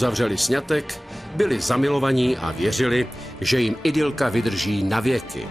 Uzavřeli sňatek, byli zamilovaní a věřili, že jim idylka vydrží na věky.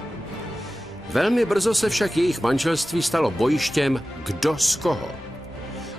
Velmi brzo se však jejich manželství stalo bojištěm kdo z koho.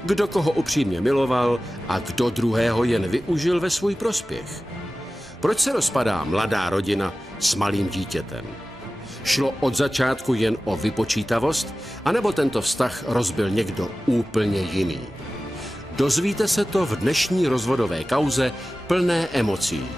Kdo koho upřímně miloval a kdo druhého jen využil ve svůj prospěch. Proč se rozpadá mladá rodina s malým dítětem? Šlo od začátku jen o vypočítavost, anebo tento vztah rozbil někdo úplně jiný? Dozvíte se to v dnešní rozvodové kauze plné emocí.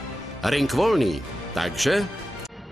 Ring volný, takže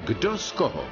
kdo z koho?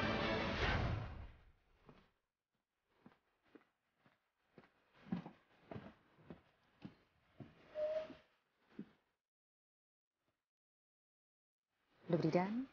Dobrý den.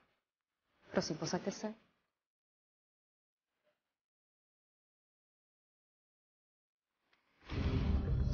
Prosím, posaďte se.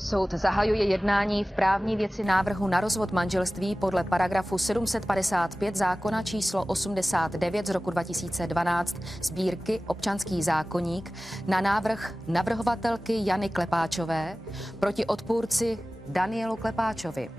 Soud zahajuje jednání v právní věci návrhu na rozvod manželství podle paragrafu 755 zákona číslo 89 z roku 2012 sbírky občanský zákoník na návrh navrhovatelky Jany Klepáčové proti odpůrci Danielu Klepáčovi.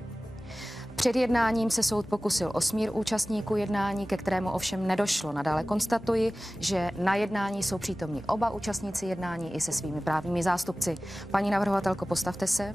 Před jednáním se soud pokusil o smír účastníků jednání, ke kterému ovšem nedošlo. Nadále konstatuji, že na jednání jsou přítomní oba účastníci jednání i se svými právními zástupci. Paní navrhovatelko, postavte se.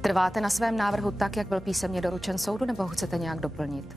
Trváte na svém návrhu tak, jak byl písemně doručen soudu, nebo ho chcete nějak doplnit?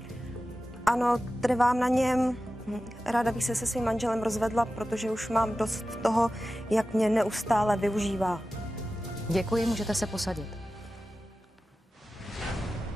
Ano, trvám na něm. Ráda bych se se svým manželem rozvedla, protože už mám dost toho, jak mě neustále využívá. Děkuji, můžete se posadit.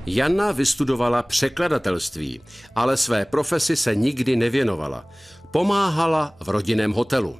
Jana vystudovala překladatelství, ale své profesi se nikdy nevěnovala. Pomáhala v rodinném hotelu.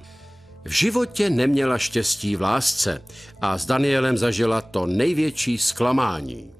V životě neměla štěstí v lásce a s Danielem zažila to největší zklamání.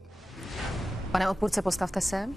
Pane odpůrce, postavte se.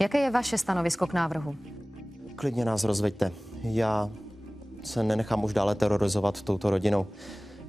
Jaké je vaše stanovisko k návrhu? Klidně nás rozveďte. Já se nenechám už dále terorizovat touto rodinou,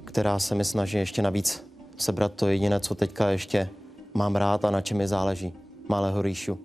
která se mi snaží ještě navíc sebrat to jediné, co teďka ještě mám rád a na čem mi záleží. Malého rýšu.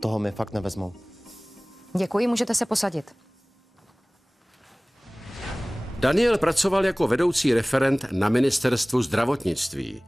Toho mi fakt nevezmou. Děkuji, můžete se posadit. Daniel pracoval jako vedoucí referent na ministerstvu zdravotnictví.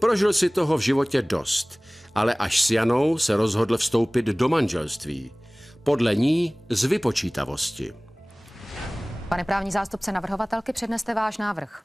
Prožil si toho v životě dost, ale až s Janou se rozhodl vstoupit do manželství. Podle ní z vypočítavosti. Pane právní zástupce navrhovatelky, předneste váš návrh.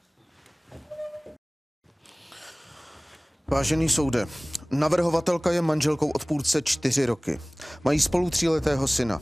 Vážený soude, navrhovatelka je manželkou odpůrce čtyři roky. Mají spolu tříletého syna.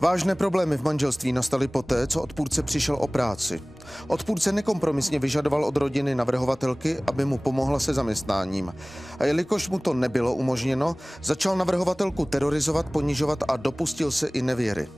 Vážné problémy v manželství nastaly poté, co odpůrce přišel o práci. Odpůrce nekompromisně vyžadoval od rodiny navrhovatelky, aby mu pomohla se zaměstnáním. A jelikož mu to nebylo umožněno, začal navrhovatelku terorizovat, ponižovat a dopustil se i nevěry.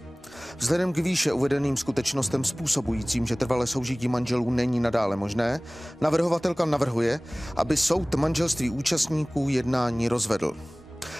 Vzhledem k výše uvedeným skutečnostem způsobujícím, že trvalé soužití manželů není nadále možné, navrhovatelka navrhuje, aby soud manželství účastníků jednání rozvedl.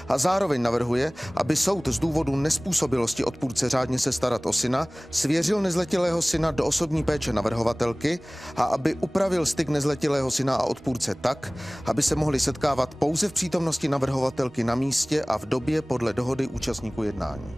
A zároveň navrhuje, aby soud z důvodu nespůsobilosti odpůrce řádně se starat o syna svěřil nezletilého syna do osobní péče navrhovatelky a aby upravil styk nezletilého syna a odpůrce tak, aby se mohli setkávat pouze v přítomnosti navrhovatelky na místě a v době podle dohody účastníků jednání.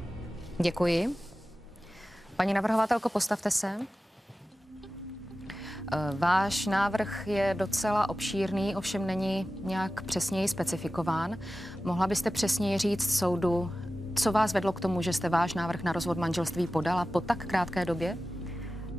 Děkuji. Paní navrhovatelko, postavte se. Eh, váš návrh je docela obšírný, ovšem není nějak přesněji specifikován. Mohla byste přesněji říct soudu, co vás vedlo k tomu, že jste váš návrh na rozvod manželství podala po tak krátké době?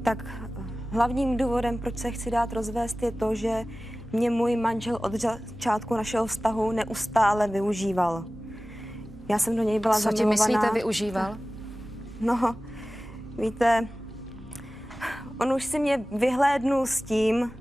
Tak hlavním důvodem, proč se chci dát rozvést, je to, že mě můj manžel od začátku našeho vztahu neustále využíval. Já jsem do něj byla Co ti myslíte využíval? No, Víte, on už si mě vyhlédnul s tím,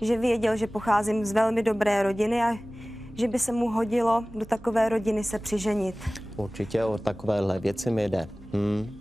že věděl, že pocházím z velmi dobré rodiny a že by se mu hodilo do takové rodiny se přiženit. Určitě o takovéhle věci mi jde. Hmm.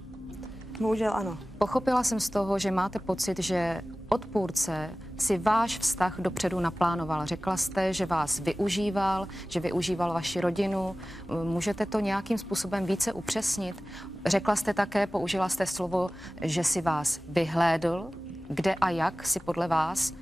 Bohužel ano. Pochopila jsem z toho, že máte pocit, že odpůrce si váš vztah dopředu naplánoval. Řekla jste, že vás využíval, že využíval vaši rodinu. Můžete to nějakým způsobem více upřesnit? Řekla jste také, použila jste slovo, že si vás vyhlédl. Kde a jak si podle vás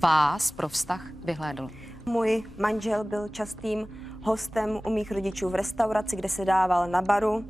vás pro vztah vyhlédl? Můj manžel byl častým hostem u mých rodičů v restauraci, kde se dával na baru.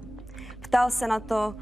Ptal se na to,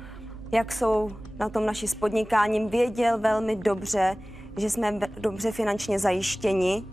jak jsou na tom naši s podnikáním. Věděl velmi dobře, že jsme dobře finančně zajištěni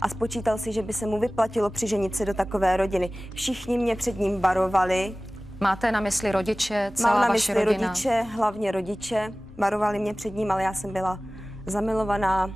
a spočítal si, že by se mu vyplatilo přiženit se do takové rodiny. Všichni mě před ním varovali. Máte na mysli rodiče, celá Mám na vaše mysli rodina? rodiče, hlavně rodiče. Varovali mě před ním, ale já jsem byla zamilovaná,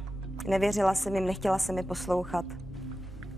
nevěřila jsem jim, nechtěla jsem je poslouchat.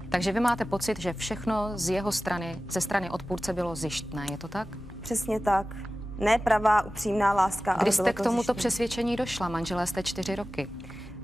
Takže vy máte pocit, že všechno z jeho strany, ze strany odpůrce bylo zjištné, je to tak? Přesně tak. Ne pravá, upřímná láska, Kdy jste to k tomuto zjištné. přesvědčení došla? Manželé jste čtyři roky.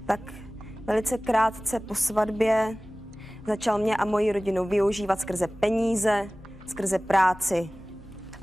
tak velice krátce po svatbě začal mě a moji rodinu využívat skrze peníze, skrze práci.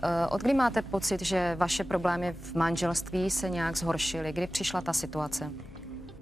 Eh, Od kdy máte pocit, že vaše problémy v manželství se nějak zhoršily? Kdy přišla ta situace?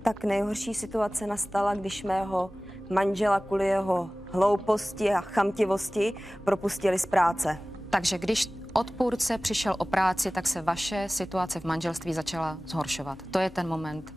Tak nejhorší situace nastala, když mého manžela kvůli jeho hlouposti a chamtivosti propustili z práce. Takže když odpůrce přišel o práci, tak se vaše situace v manželství začala zhoršovat. To je ten moment,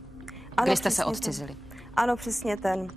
Ano, kdy jste se odcizili. ten. Ano, přesně ten.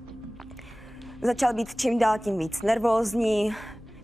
Začal být čím dál tím víc nervózní,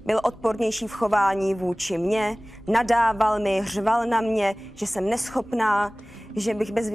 byl odpornější v chování vůči mně, nadával mi, řval na mě, že jsem neschopná, že bych, bez,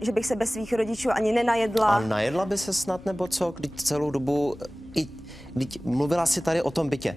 že bych se bez svých rodičů ani nenajedla. A najedla by se snad nebo co, když celou dobu, i, když mluvila si tady o tom bytě.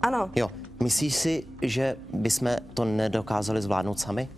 Ano. Jo, myslíš si, že bychom to nedokázali zvládnout sami?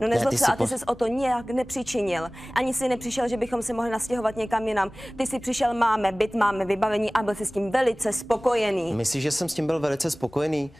No Ne, nezlob ty se, a ty po- ses o to nijak nepřičinil. Ani si nepřišel, že bychom se mohli nastěhovat někam jinam. Ty si přišel, máme byt, máme vybavení a byl jsi s tím velice spokojený. Myslíš, že jsem s tím byl velice spokojený?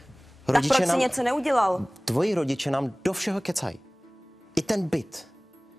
tak proč jsi něco neudělal? Tvoji rodiče nám do všeho kecají. I ten byt.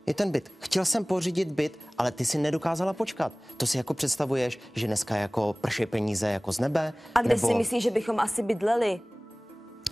I ten byt. Chtěl jsem pořídit byt, ale ty si nedokázala počkat. To si jako představuješ, že dneska jako prší peníze jako z nebe? A kde si myslíš, že bychom asi bydleli?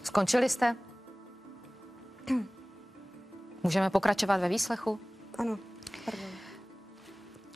Skončili jste? Můžeme pokračovat ve výslechu? Ano. Pardon.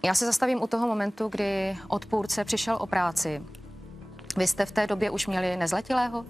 Já se zastavím u toho momentu, kdy odpůrce přišel o práci. Vy jste v té době už měli nezletilého?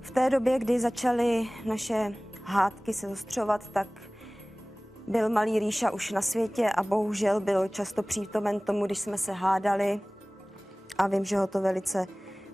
V té době, kdy začaly naše hádky se zostřovat, tak byl malý Ríša už na světě a bohužel byl často přítomen tomu, když jsme se hádali. A vím, že ho to velice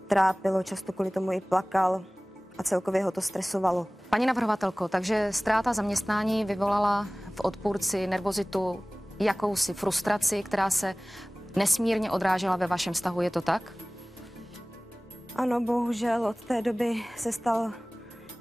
trápilo, často kvůli tomu i plakal a celkově ho to stresovalo. Paní navrhovatelko, takže ztráta zaměstnání vyvolala v odpůrci nervozitu, jakousi frustraci, která se nesmírně odrážela ve vašem vztahu, je to tak? Ano, bohužel od té doby se stal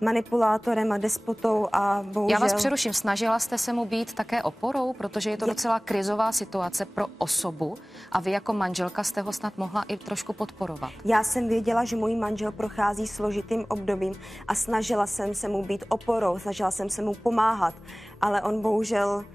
manipulátorem a despotou a bohužel... Já vás přeruším, snažila jste se mu být také oporou, protože je to Je- docela krizová situace pro osobu a vy jako manželka jste ho snad mohla i trošku podporovat. Já jsem věděla, že můj manžel prochází složitým obdobím a snažila jsem se mu být oporou, snažila jsem se mu pomáhat, ale on bohužel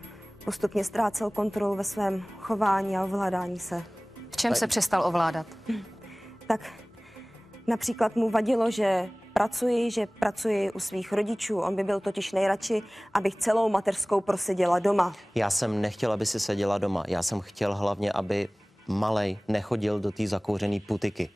postupně ztrácel kontrolu ve svém chování a ovládání se. V čem se přestal ovládat? Tak například mu vadilo, že pracuji, že pracuji u svých rodičů. On by byl totiž nejradši, abych celou mateřskou proseděla doma. Já jsem nechtěl, aby si seděla doma. Já jsem chtěl hlavně, aby malej nechodil do té zakouřené putiky.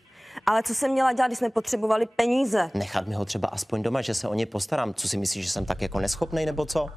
Ale co jsem měla dělat, když jsme potřebovali peníze? Nechat mi ho třeba aspoň doma, že se o ně postarám. Co si myslíš, že jsem tak jako neschopný nebo co?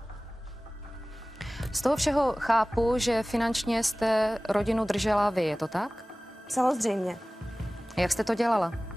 Z toho všeho chápu, že finančně jste rodinu držela vy, je to tak? Samozřejmě. Jak jste to dělala?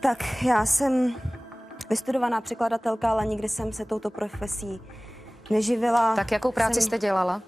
Tak já jsem vystudovaná překladatelka, ale nikdy jsem se touto profesí neživila. Tak jakou práci jsem jste dělala?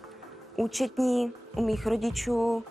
Účetní u mých rodičů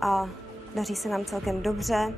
a daří se nám celkem dobře.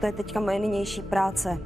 To je teďka moje nynější práce.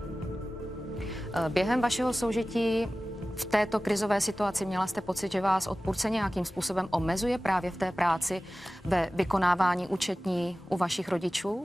Eh, Během vašeho soužití v této krizové situaci měla jste pocit, že vás odpůrce nějakým způsobem omezuje právě v té práci ve vykonávání účetní u vašich rodičů?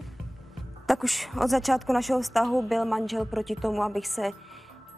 Tak už od začátku našeho vztahu byl manžel proti tomu, abych se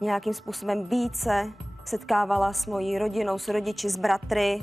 nějakým způsobem více setkávala s mojí rodinou, s rodiči, s bratry.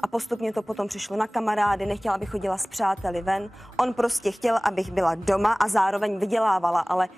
A postupně to potom přišlo na kamarády, nechtěl, abych chodila s přáteli ven. On prostě chtěl, abych byla doma a zároveň vydělávala, ale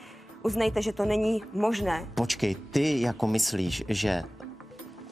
uznejte, že to není možné. Počkej, ty jako myslíš, že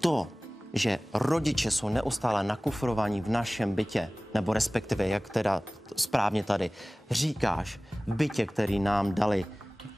to, že rodiče jsou neustále nakufrovaní v našem bytě, nebo respektive, jak teda správně tady říkáš, bytě, který nám dali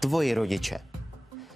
tvoji rodiče,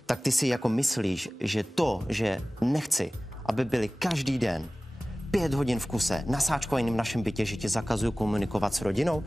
tak ty si jako myslíš, že to, že nechci, aby byli každý den pět hodin v kuse nasáčkovaným v našem bytě, že ti zakazuju komunikovat s rodinou,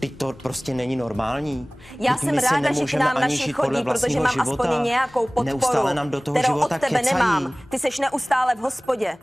Teď to prostě není normální. Já Vždyť jsem ráda, že k nám naši chodí, protože mám života. aspoň nějakou podporu, Neustále nám do toho kterou života od tebe kecají. nemám. Ty seš neustále v hospodě.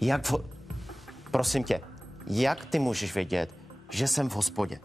Jak v... Prosím tě, jak ty můžeš vědět, že jsem v hospodě?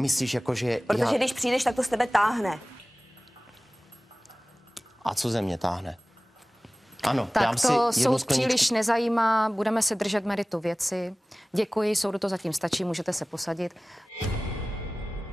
Myslíš jako, že Protože já... když přijdeš, tak to z tebe táhne. A co ze mě táhne? Ano, Tak dám si to jednu soud skleničku. příliš nezajímá, budeme se držet meritu věci. Děkuji, soudu to zatím stačí, můžete se posadit.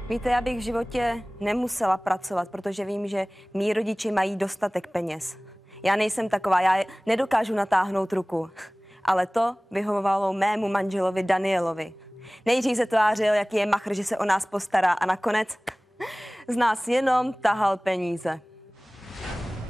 Víte, já bych v životě nemusela pracovat, protože vím, že mý rodiče mají dostatek peněz. Já nejsem taková, já nedokážu natáhnout ruku. Ale to vyhovovalo mému manželovi Danielovi. Nejdřív se tvářil, jaký je machr, že se o nás postará a nakonec z nás jenom tahal peníze.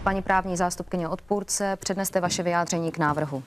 Paní právní zástupkyně odpůrce, předneste vaše vyjádření k návrhu.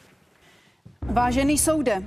Vážený soude,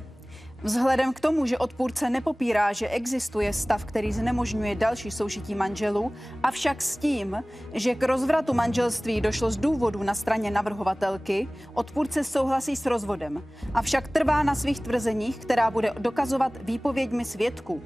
vzhledem k tomu, že odpůrce nepopírá, že existuje stav, který znemožňuje další soužití manželů, avšak s tím, že k rozvratu manželství došlo z důvodu na straně navrhovatelky, odpůrce souhlasí s rozvodem, avšak trvá na svých tvrzeních, která bude dokazovat výpověďmi svědků.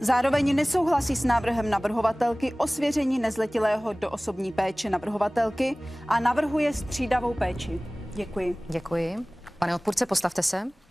Zároveň nesouhlasí s návrhem navrhovatelky o svěření nezletilého do osobní péče navrhovatelky a navrhuje střídavou péči. Děkuji. Děkuji. Pane odpůrce, postavte se.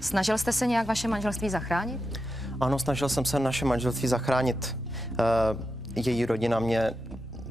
Snažil jste se nějak vaše manželství zachránit? Ano, snažil jsem se naše manželství zachránit. Eh, Její rodina mě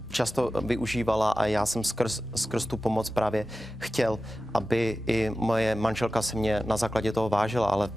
často využívala a já jsem skrz, skrz tu pomoc právě chtěl, aby i moje manželka se mě na základě toho vážila, ale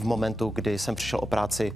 v momentu, kdy jsem přišel o práci,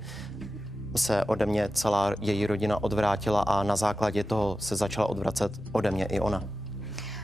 se ode mě celá její rodina odvrátila a na základě toho se začala odvracet ode mě i ona.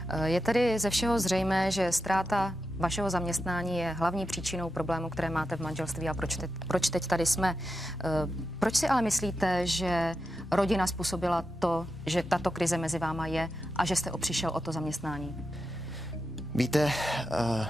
Eh, Je tedy ze všeho zřejmé, že ztráta vašeho zaměstnání je hlavní příčinou problému, které máte v manželství a proč teď, proč teď tady jsme. Eh, Proč si ale myslíte, že rodina způsobila to, že tato krize mezi váma je a že jste opřišel o to zaměstnání? Víte, uh,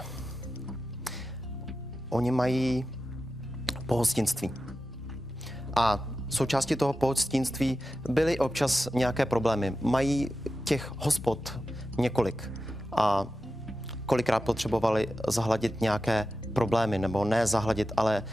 oni mají pohostinství. A součástí toho pohostinství byly občas nějaké problémy. Mají těch hospod několik a kolikrát potřebovali zahladit nějaké problémy, nebo ne zahladit, ale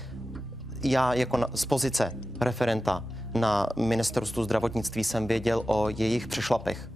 já jako na, z pozice referenta na ministerstvu zdravotnictví jsem věděl o jejich přešlapech.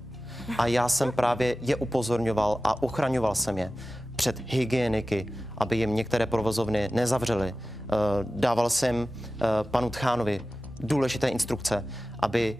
A já jsem právě je upozorňoval a ochraňoval jsem je před hygieniky, aby jim některé provozovny nezavřely. Eh, Dával jsem eh, panu Tchánovi důležité instrukce, aby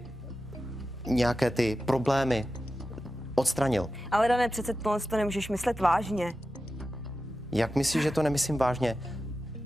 nějaké ty problémy odstranil. Ale Dané, přece tohle to nemůžeš myslet vážně. Jak myslíš, že to nemyslím vážně?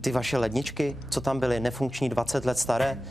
Ty vaše ledničky, co tam byly, nefunkční 20 let staré?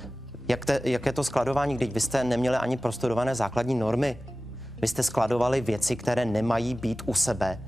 Jak, te, jak je to skladování, když vy jste neměli ani prostudované základní normy? Vy jste skladovali věci, které nemají být u sebe.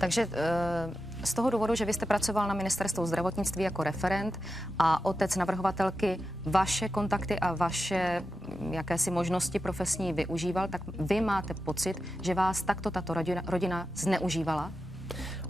Takže eh, z toho důvodu, že vy jste pracoval na ministerstvu zdravotnictví jako referent a otec navrhovatelky vaše kontakty a vaše mm, jakési možnosti profesní využíval, tak vy máte pocit, že vás takto tato rodina, rodina zneužívala?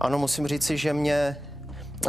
Ano, musím říci, že mě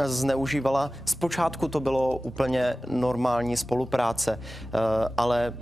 zneužívala. Zpočátku to bylo úplně normální spolupráce, eh, ale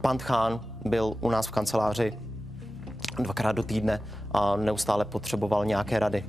pan Tchán byl u nás v kanceláři dvakrát do týdne a neustále potřeboval nějaké rady.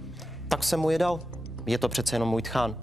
Tak jsem mu je dal. Je to přece jenom můj Tchán.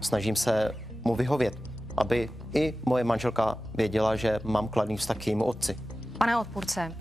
Snažím se mu vyhovět, aby i moje manželka věděla, že mám kladný vztah k jejímu otci. Pane odpůrce,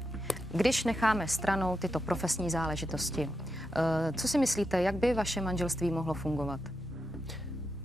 když necháme stranou tyto profesní záležitosti, eh, co si myslíte, jak by vaše manželství mohlo fungovat?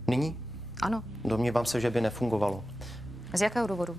Nyní Ano, domnívám se, že by nefungovalo. z jakého důvodu?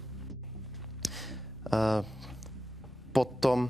po tom,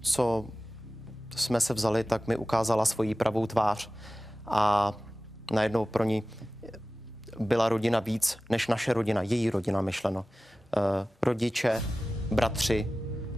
co jsme se vzali, tak mi ukázala svoji pravou tvář a najednou pro ní byla rodina víc než naše rodina, její rodina myšleno. Eh, Rodiče, bratři,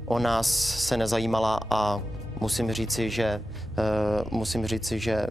o nás se nezajímala a musím říci, že eh, musím říci, že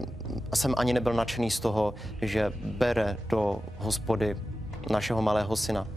jsem ani nebyl nadšený z toho, že bere do hospody našeho malého syna.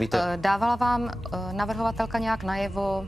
Víte, Eh, Dávala vám navrhovatelka nějak najevo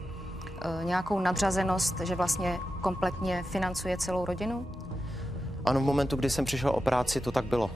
nějakou nadřazenost, že vlastně kompletně financuje celou rodinu? ano, v momentu, kdy jsem přišel o práci, to tak bylo.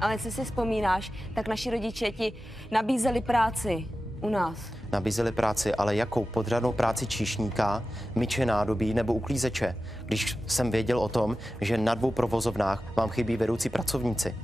Ale jestli si vzpomínáš, tak naši rodiče ti nabízeli práci u nás. Nabízeli práci, ale jakou podřadnou práci číšníka, myče nádobí nebo uklízeče, když jsem věděl o tom, že na dvou provozovnách vám chybí vedoucí pracovníci.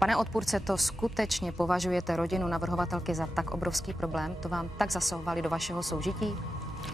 Pane odpůrce, to skutečně považujete rodinu navrhovatelky za tak obrovský problém? To vám tak zasahovali do vašeho soužití?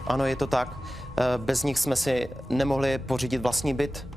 Ano, je to tak. Eh, Bez nich jsme si nemohli pořídit vlastní byt.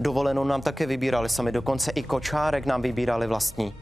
Dovolenou nám také vybírali sami, dokonce i kočárek nám vybírali vlastní.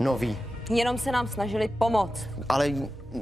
Nový. Jenom se nám snažili pomoct. Ale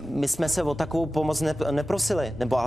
my jsme se o takovou pomoc ne, neprosili, nebo,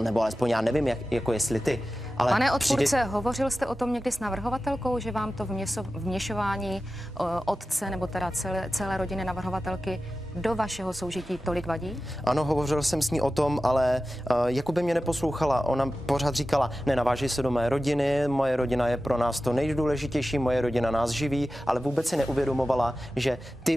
nebo alespoň já nevím, jak, jako jestli ty. Ale Pane odpůrce, přijde... hovořil jste o tom někdy s navrhovatelkou, že vám to vměso, vměšování uh, otce nebo teda celé, celé rodiny navrhovatelky do vašeho soužití tolik vadí? Ano, hovořil jsem s ní o tom, ale uh, jako by mě neposlouchala. Ona pořád říkala, nenaváží se do mé rodiny, moje rodina je pro nás to nejdůležitější, moje rodina nás živí, ale vůbec si neuvědomovala, že ty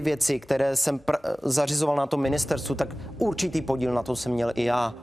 věci, které jsem pr- zařizoval na tom ministerstvu, tak určitý podíl na to jsem měl i já.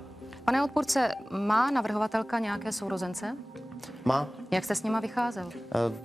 Pane odpůrce, má navrhovatelka nějaké sourozence? Má. Jak jste s nima vycházel? Uh,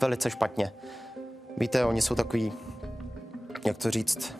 velice špatně. Víte, oni jsou takový, jak to říct,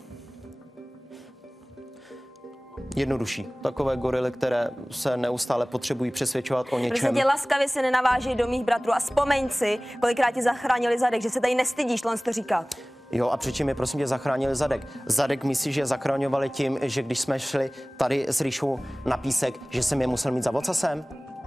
jednodušší. Takové gorily, které se neustále potřebují přesvědčovat o něčem. Prostě tě laskavě se nenaváží do mých bratrů a vzpomeň si, kolikrát ti zachránili zadek, že se tady nestydíš len to říkat. Jo, a přičem je prosím tě zachránili zadek. Zadek myslí, že zachraňovali tím, že když jsme šli tady s Ríšou na písek, že jsem je musel mít za vocasem?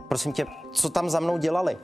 Prosím tě, co tam za mnou dělali?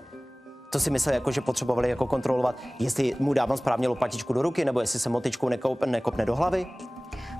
To si myslel, jako, že potřebovali jako kontrolovat, jestli mu dávám správně lopatičku do ruky, nebo jestli se motičkou nekop, nekopne do hlavy?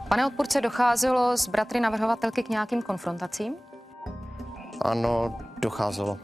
Pane odpůrce, docházelo z bratry navrhovatelky k nějakým konfrontacím? Ano, docházelo.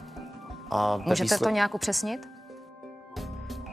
A Můžete výsled... to nějak upřesnit?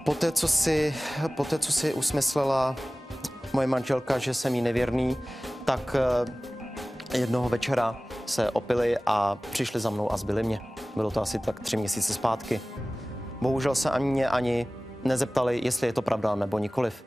Poté, co si, poté, co si usmyslela moje manželka, že jsem jí nevěrný, tak eh, jednoho večera se opili a přišli za mnou a zbyli mě. Bylo to asi tak tři měsíce zpátky. Bohužel se ani mě ani nezeptali, jestli je to pravda nebo nikoliv.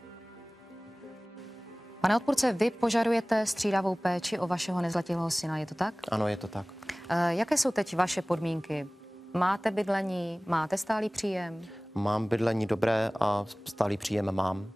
Pane odpůrce, vy požadujete střídavou péči o vašeho nezletilého syna, je to tak? Ano, je to tak. E, jaké jsou teď vaše podmínky? Máte bydlení, máte stálý příjem? Mám bydlení dobré a stálý příjem mám.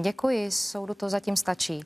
Děkuji, soudu to zatím stačí.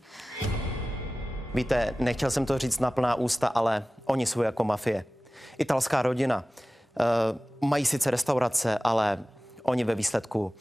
Víte, nechtěl jsem to říct na plná ústa, ale oni jsou jako mafie. Italská rodina. E, mají sice restaurace, ale oni ve výsledku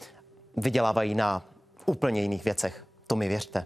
vydělávají na úplně jiných věcech. To mi věřte.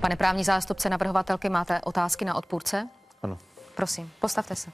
Pane právní zástupce navrhovatelky, máte otázky na odpůrce? Ano. Prosím, postavte se.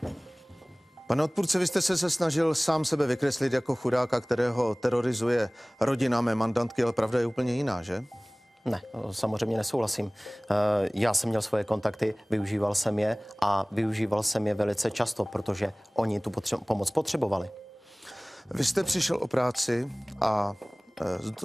Pane odpůrce, vy jste se, snažil sám sebe vykreslit jako chudáka, kterého terorizuje rodina mé mandantky, ale pravda je úplně jiná, že? Ne, samozřejmě nesouhlasím. Eh, já jsem měl svoje kontakty, využíval jsem je a využíval jsem je velice často, protože oni tu potře- pomoc potřebovali. Vy jste přišel o práci a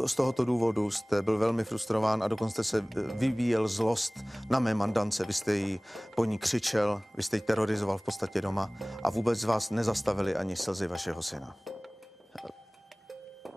z tohoto důvodu jste byl velmi frustrován a dokonce se vyvíjel zlost na mé mandance. Vy jste jí po ní křičel, vy jste ji terorizoval v podstatě doma a vůbec vás nezastavili ani slzy vašeho syna.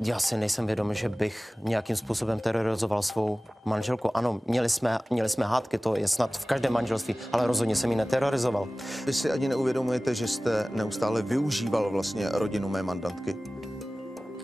Já si nejsem vědom, že bych nějakým způsobem terorizoval svou manželku. Ano, měli jsme, měli jsme hádky, to je snad v každém manželství, ale rozhodně jsem ji neterorizoval. Vy si ani neuvědomujete, že jste neustále využíval vlastně rodinu mé mandantky?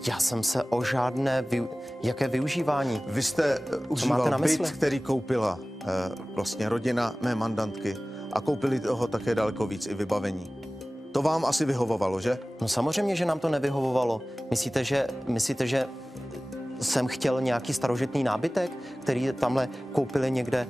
Já jsem se o žádné, vy... jaké využívání? Vy jste užíval byt, který koupila eh, vlastně rodina mé mandantky a koupili toho také daleko víc i vybavení. To vám asi vyhovovalo, že? No samozřejmě, že nám to nevyhovovalo. Myslíte, že, myslíte, že jsem chtěl nějaký starožitný nábytek, který tamhle koupili někde?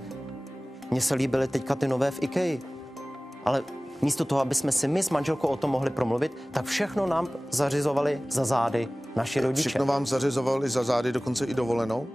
Mně se líbily teďka ty nové v IKEA. Ale místo toho, aby jsme si my s manželkou o tom mohli promluvit, tak všechno nám zařizovali za zády naši rodiče. Všechno vám zařizovali za zády dokonce i dovolenou?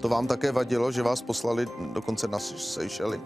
To vám také vadilo, že vás poslali dokonce na Seychely?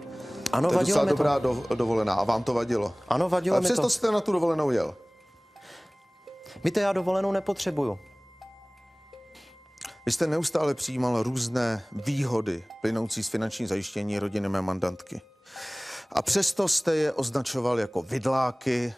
Ano, to je vadilo mi dobrá to. Do, dovolená a vám to vadilo? Ano, vadilo Ale mi přesto to. jste na tu dovolenou jel? Víte, já dovolenou nepotřebuju. Vy jste neustále přijímal různé výhody plynoucí z finanční zajištění rodiny mé mandantky. A přesto jste je označoval jako vidláky,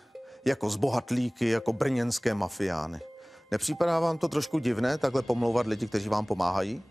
jako zbohatlíky, jako brněnské mafiány. Nepřipadá vám to trošku divné, takhle pomlouvat lidi, kteří vám pomáhají?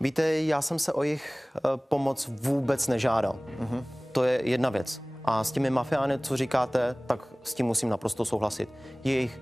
Víte, já jsem se o jejich uh, pomoc vůbec nežádal. Uh-huh. To je jedna věc. A s těmi mafiány, co říkáte, tak s tím musím naprosto souhlasit. Jejich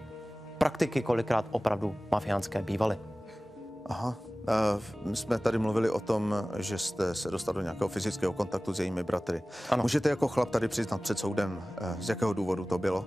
praktiky kolikrát opravdu mafiánské bývaly. Aha. Uh, my jsme tady mluvili o tom, že jste se dostal do nějakého fyzického kontaktu s jejími bratry. Ano. Můžete jako chlap tady přiznat před soudem, uh, z jakého důvodu to bylo?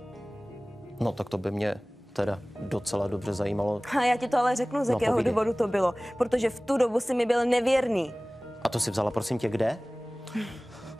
No tak to by mě teda docela dobře zajímalo. A já ti to ale řeknu, z no, jakého povídej. důvodu to bylo. Protože v tu dobu si mi byl nevěrný. A to si vzala, prosím tě, kde?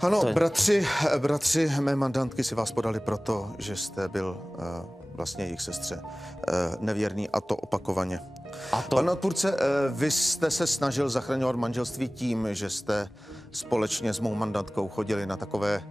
Ano, je... bratři, bratři mé mandantky si vás podali proto, že jste byl uh, vlastně jejich sestře eh, nevěrný a to opakovaně. A to- Pane odpůrce, eh, vy jste se snažil zachraňovat manželství tím, že jste společně s mou mandantkou chodili na takové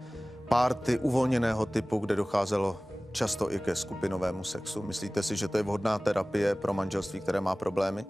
párty uvolněného typu, kde docházelo často i ke skupinovému sexu. Myslíte si, že to je vhodná terapie pro manželství, které má problémy?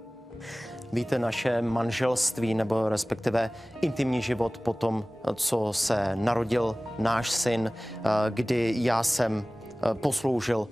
Víte, naše manželství nebo respektive intimní život po tom, co se narodil náš syn, eh, kdy já jsem eh, posloužil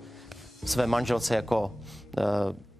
své manželce jako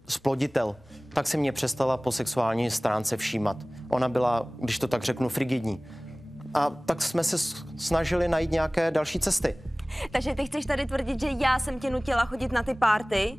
sploditel, tak se mě přestala po sexuální stránce všímat. Ona byla, když to tak řeknu, frigidní. A tak jsme se snažili najít nějaké další cesty. Takže ty chceš tady tvrdit, že já jsem tě nutila chodit na ty párty?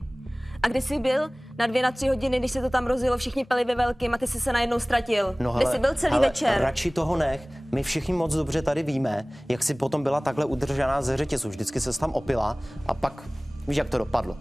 A kde jsi byl? Na dvě, na tři hodiny, když se to tam rozjelo, všichni pili ve velkým a ty jsi se najednou ztratil. kde jsi byl celý hele, večer? Radši toho nech. My všichni moc dobře tady víme, jak si potom byla takhle udržaná ze řetězu. Vždycky se tam opila a pak víš, jak to dopadlo.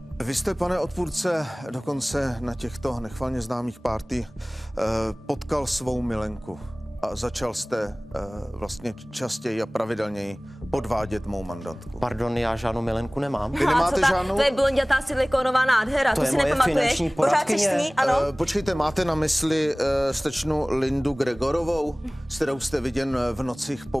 Vy jste, pane odpůrce, dokonce na těchto nechvalně známých párty eh, potkal svou milenku a začal jste eh, vlastně častěji a pravidelněji podvádět mou mandantku. Pardon, já žádnou milenku nemám. Vy nemáte ta, žádnou... To je blondětá silikonová nádhera, To to, je si nepamatuješ? Pořád jsi s poradkyně. ní, ano? Eh, Počkejte, máte na mysli uh, stečnu Lindu Gregorovou, s kterou jste viděn eh, v nocích po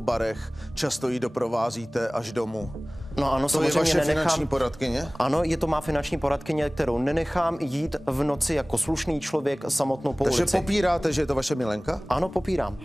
barech, často ji doprovázíte až domů. No ano, To je samozřejmě vaše nenechám. finanční poradkyně? Ano, je to má finanční poradkyně, kterou nenechám jít v noci jako slušný člověk samotnou po Takže ulici. popíráte, že je to vaše milenka? Ano, popírám.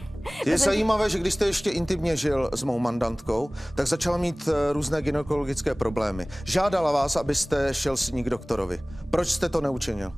Je zajímavé, že když jste ještě intimně žil s mou mandantkou, tak začala mít eh, různé gynekologické problémy. Žádala vás, abyste šel s ní k doktorovi. Proč jste to neučinil?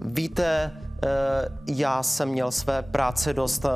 Víte, eh, já jsem měl své práce dost, eh,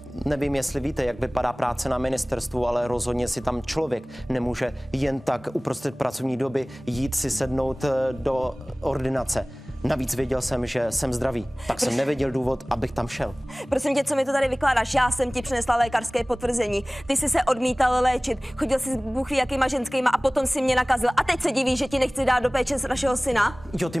nevím, jestli víte, jak vypadá práce na ministerstvu, ale rozhodně si tam člověk nemůže jen tak uprostřed pracovní doby jít si sednout do ordinace. Navíc věděl jsem, že jsem zdravý, tak jsem nevěděl důvod, abych tam šel. Prosím tě, co mi to tady vykládáš? Já jsem ti přinesla lékařské potvrzení. Ty jsi se odmítal léčit, chodil jsi s bůh ví jakýma ženskýma a potom si mě nakazil. A teď se divíš, že ti nechci dát do péče z našeho syna? Jo, ty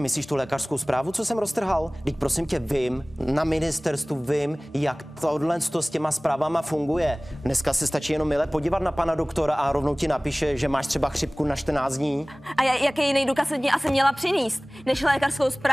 myslíš tu lékařskou zprávu, co jsem roztrhal? Teď prosím tě, vím, na ministerstvu vím, jak tohle s těma zprávama funguje. Dneska se stačí jenom mile podívat na pana doktora a rovnou ti napíše, že máš třeba chřipku na 14 dní. A jaký jiný důkaz jsem měla přinést, než lékařskou zprávu?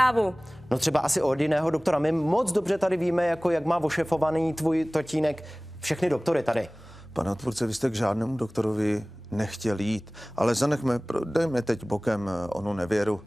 No třeba asi od jiného doktora. My moc dobře tady víme, jako jak má ošefovaný tvůj tatínek všechny doktory tady. Pane odpůrce, vy jste k žádnému doktorovi nechtěl jít, ale zanechme, dejme teď bokem eh, onu nevěru.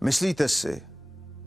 Myslíte si,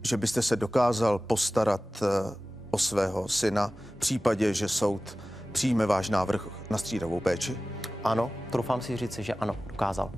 že byste se dokázal postarat eh, o svého syna v případě, že soud přijme váš návrh na střídavou péči? Ano, troufám si říct, že ano, dokázal.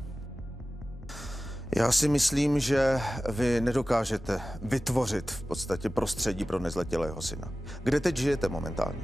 Já si myslím, že vy nedokážete vytvořit v podstatě prostředí pro nezletilého syna. Kde teď žijete momentálně?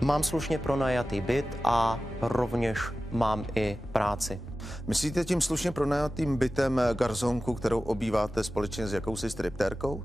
Mám slušně pronajatý byt a rovněž mám i práci. Myslíte tím slušně pronajatým bytem garzonku, kterou obýváte společně s jakousi striptérkou? Uh,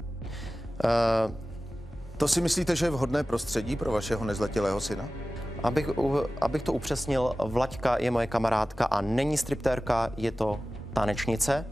To si myslíte, že je vhodné prostředí pro vašeho nezletilého syna? Abych, abych to upřesnil, Vlaďka je moje kamarádka a není striptérka, je to tanečnice.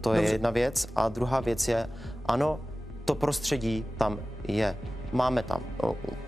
To je Dobře. jedna věc. A druhá věc je, ano, to prostředí tam je. Máme tam,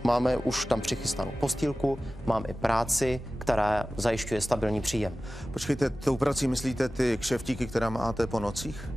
máme už tam přichystanou postýlku, mám i práci, která zajišťuje stabilní příjem. Počkejte, tou prací myslíte ty kšeftíky, které máte po nocích?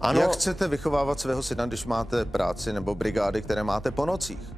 Ano, Jak chcete vychovávat svého syna, když máte práci nebo brigády, které máte po nocích?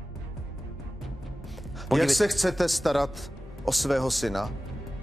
Podívej- Jak se chcete starat o svého syna,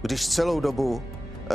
když celou dobu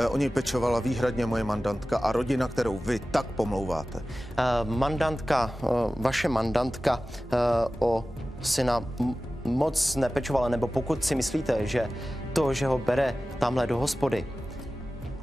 o něj pečovala výhradně moje mandantka a rodina, kterou vy tak pomlouváte? Eh, mandantka, eh, vaše mandantka eh, o syna moc nepečovala, nebo pokud si myslíte, že to, že ho bere tamhle do hospody,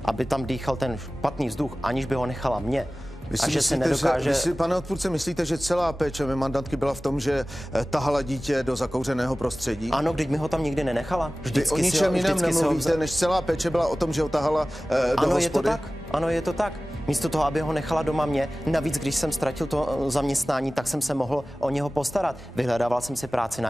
aby tam dýchal ten špatný vzduch, aniž by ho nechala mě, Vy a že se nedokáže... Že, vy si, pane odpůrce, myslíte, že celá péče mé mandantky byla v tom, že eh, tahala dítě do zakouřeného prostředí? Ano, když mi ho tam nikdy nenechala. Vy Vždycky o si ho- ničem jiném si ho nemluvíte, vze- než celá péče byla o tom, že ho tahala eh, do Ano, je to hospody? tak. Ano, je to tak. Místo toho, aby ho nechala doma mě, navíc, když jsem ztratil to eh, zaměstnání, tak jsem se mohl o něho postarat. Vyhledával jsem si práci na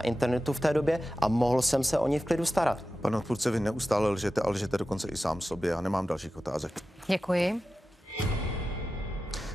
internetu v té době a mohl jsem se o něj v klidu starat. Pane odpůrce, vy neustále lžete, ale lžete dokonce i sám sobě a nemám dalších otázek. Děkuji.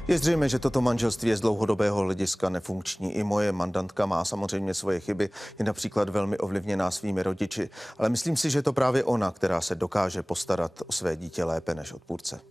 Je zřejmé, že toto manželství je z dlouhodobého hlediska nefunkční. I moje mandantka má samozřejmě svoje chyby, je například velmi ovlivněná svými rodiči, ale myslím si, že je to právě ona, která se dokáže postarat o své dítě lépe než odpůrce.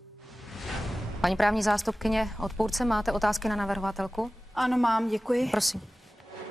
Paní právní zástupkyně odpůrce, máte otázky na navrhovatelku? Ano, mám, děkuji. Prosím.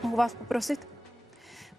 Mohu vás poprosit?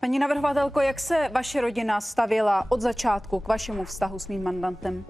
Paní navrhovatelko, jak se vaše rodina stavila od začátku k vašemu vztahu s mým mandantem?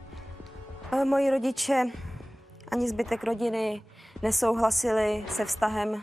Eh, Moji rodiče ani zbytek rodiny nesouhlasili se vztahem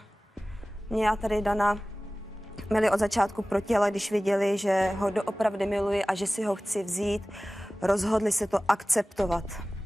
mě a tady Dana. Měli od začátku proti, ale když viděli, že ho doopravdy miluji a že si ho chci vzít, rozhodli se to akceptovat.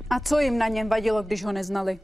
A co jim na něm vadilo, když ho neznali?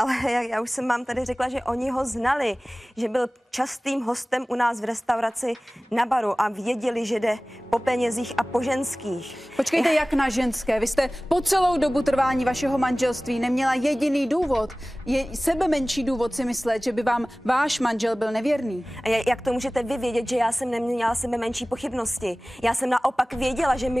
Ale jak já už jsem vám tady řekla, že oni ho znali, že byl častým hostem u nás v restauraci na baru a věděli, že jde po penězích a po ženských. Počkejte, jak na ženské. Vy jste po celou dobu trvání vašeho manželství neměla jediný důvod, je sebe menší důvod si myslet, že by vám váš manžel byl nevěrný. A ja- jak to můžete vy vědět, že já jsem neměla sebe menší pochybnosti? Já jsem naopak věděla, že mi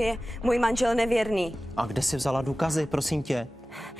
je můj manžel nevěrný. A kde si vzala důkazy, prosím tě?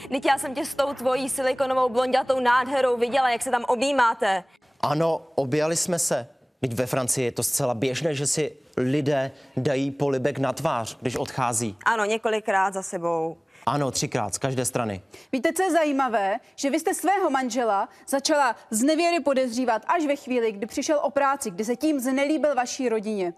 Teď já jsem tě s tou tvojí silikonovou blondětou nádherou viděla, jak se tam objímáte. Ano, objali jsme se. Teď ve Francii je to zcela běžné, že si lidé dají polibek na tvář, když odchází. Ano, několikrát za sebou. Ano, třikrát z každé strany. Víte, co je zajímavé? Že vy jste svého manžela začala z nevěry podezřívat až ve chvíli, kdy přišel o práci, kdy se tím znelíbil vaší rodině.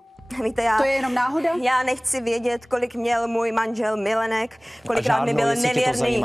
Víte, já... To je jenom náhoda? Já nechci vědět, kolik měl můj manžel milenek, kolikrát mi byl nevěrný.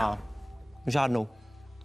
Žádnou.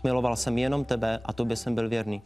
Miloval jsem jenom tebe a tobě jsem byl věrný.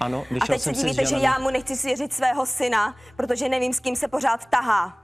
Ano, A vyšel teď se jsem si s divíte, že já mu nechci svěřit svého syna, protože nevím, s kým se pořád tahá.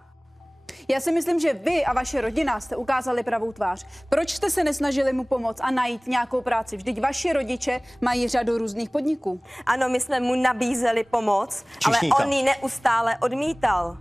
Já si myslím, že vy a vaše rodina jste ukázali pravou tvář. Proč jste se nesnažili mu pomoct a najít nějakou práci? Vždyť vaši rodiče mají řadu různých podniků. Ano, my jsme mu nabízeli pomoc, ale Číšníka. on ji neustále odmítal.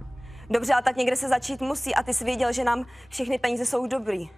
Dobře, ale tak někde se začít musí a ty jsi věděl, že nám všechny peníze jsou dobrý.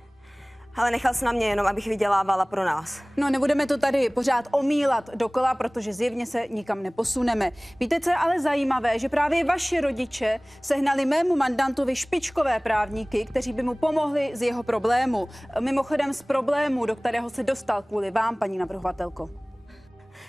Ale nechal jsi na mě jenom, abych vydělávala pro nás. No, nebudeme to tady pořád omílat dokola, protože zjevně se nikam neposuneme. Víte, co je ale zajímavé, že právě vaši rodiče sehnali mému mandantovi špičkové právníky, kteří by mu pomohli z jeho problému. Mimochodem z problému, do kterého se dostal kvůli vám, paní navrhovatelko.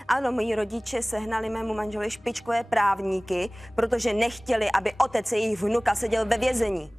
Ano, moji rodiče sehnali mému manželovi špičkové právníky, protože nechtěli, aby otec jejich vnuka seděl ve vězení.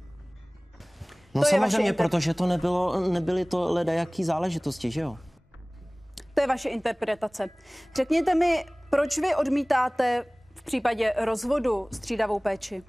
No To samozřejmě, inter- protože to nebylo, nebyly to ledajaký záležitosti, že jo? To je vaše interpretace. Řekněte mi, proč vy odmítáte v případě rozvodu střídavou péči?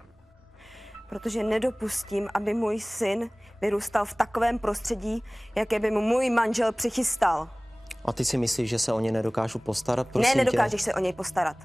Protože nedopustím, aby můj syn vyrůstal v takovém prostředí, jaké by mu můj manžel přichystal. A ty si myslíš, že se o ně nedokážu postarat? Prosím ne, tě? nedokážeš se o něj postarat.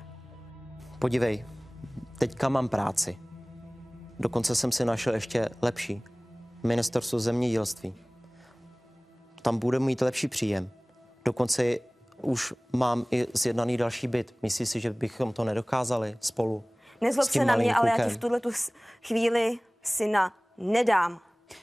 Podívej, teďka mám práci. Dokonce jsem si našel ještě lepší. Ministerstvo zemědělství. Tam bude mít lepší příjem. Dokonce už mám i zjednaný další byt. Myslíš si, že bychom to nedokázali spolu? Nezlob se na mě, ale já ti klukem? v tuhle tu chvíli syna nedám.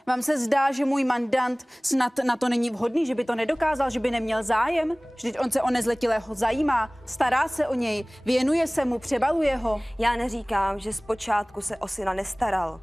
Vám se zdá, že můj mandant snad na to není vhodný, že by to nedokázal, že by neměl zájem? Vždyť on se o nezletilého zajímá, stará se o něj, věnuje se mu, přebaluje ho. Já neříkám, že zpočátku se o syna nestaral.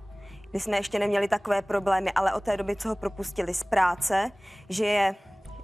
My jsme ještě neměli takové problémy, ale od té doby, co ho propustili z práce, že je,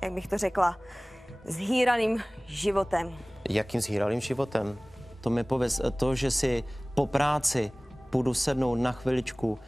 jak bych to řekla, zhýraným životem. Jakým zhýralým životem? To mi pověz, to, že si po práci půjdu sednout na chviličku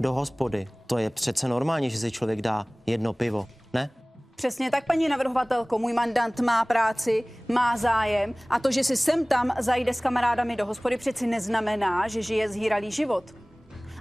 do hospody, to je přece normální, že si člověk dá jedno pivo, ne? Přesně tak, paní navrhovatelko, můj mandant má práci, má zájem a to, že si sem tam zajde s kamarádami do hospody, přeci neznamená, že žije zhýralý život.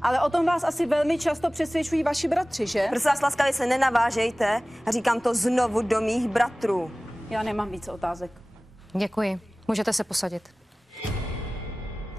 Ale o tom vás asi velmi často přesvědčují vaši bratři, že? Prosím vás, laskavě se nenavážejte a říkám to znovu do mých bratrů. Já nemám více otázek. Děkuji. Můžete se posadit.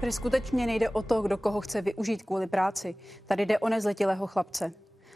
Tady skutečně nejde o to, kdo koho chce využít kvůli práci. Tady jde o nezletilého chlapce.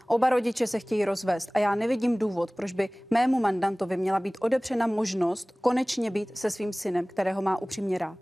Oba rodiče se chtějí rozvést a já nevidím důvod, proč by mému mandantovi měla být odepřena možnost konečně být se svým synem, kterého má upřímně rád.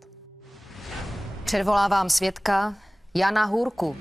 Předvolávám svědka Jana Hůrku.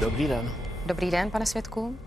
Dobrý den. Dobrý den, pane svědku.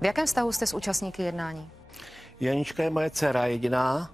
V jakém vztahu jste s účastníky jednání? Janička je moje dcera jediná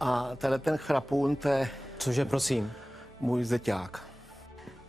a tenhle ten chrapůn, to je Cože, prosím? můj zeťák.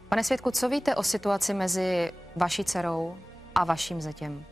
Pane svědku, co víte o situaci mezi vaší dcerou a vaším zetěm?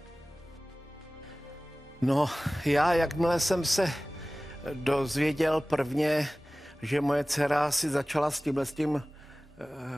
No, já jakmile jsem se dozvěděl prvně, že moje dcera si začala s tímhle s tím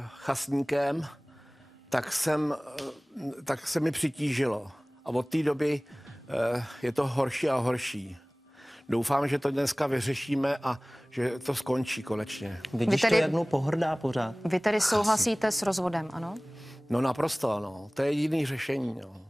chasníkem, tak, jsem, eh, tak se mi přitížilo. A od té doby eh, je to horší a horší. Doufám, že to dneska vyřešíme a že to skončí konečně. Vidíš tedy- to, jak mu pohrdá pořád? Vy tedy souhlasíte s rozvodem, ano? No naprosto ano, to je jediný řešení. No.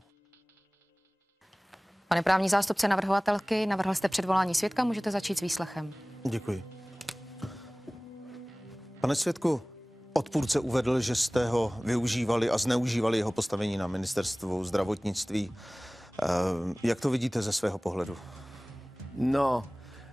Pane právní zástupce navrhovatelky, navrhl jste předvolání svědka, můžete začít s výslechem. Děkuji. Pane Svědku, odpůrce uvedl, že jste ho využívali a zneužívali jeho postavení na ministerstvu zdravotnictví. Eh, Jak to vidíte ze svého pohledu? No,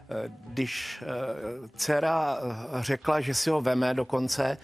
eh, když eh, dcera řekla, že si ho veme dokonce,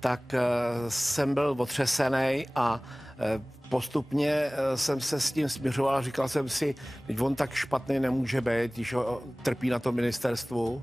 tak jsem byl otřesený a postupně jsem se s tím směřoval a říkal jsem si, teď on tak špatný nemůže být, když ho trpí na tom ministerstvu.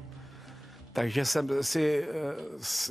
Takže jsem si eh,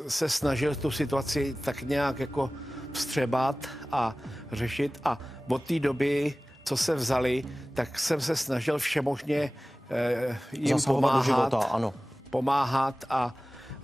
se snažil tu situaci tak nějak jako vstřebat a řešit. A od té doby, co se vzali, tak jsem se snažil všemožně eh, jim Zasahovat pomáhat, života, ano. pomáhat a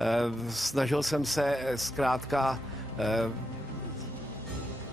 eh, snažil jsem se zkrátka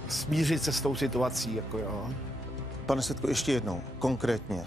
smířit se s tou situací. Jako jo. Pane Svědku, ještě jednou, konkrétně.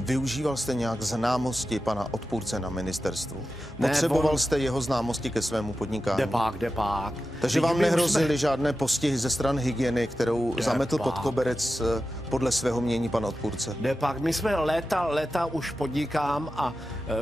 Využíval jste nějak známosti pana odpůrce na ministerstvu? Potřeboval jste jeho známosti ke svému podnikání? Depák, depák. Takže vám nehrozily jsme- žádné postihy ze stran hygieny, kterou Depák. zametl pod koberec eh, podle svého mění pan odpůrce? Ne, pak my jsme léta, léta už podnikám a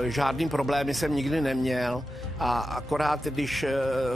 e, žádný problémy jsem nikdy neměl a akorát, když e,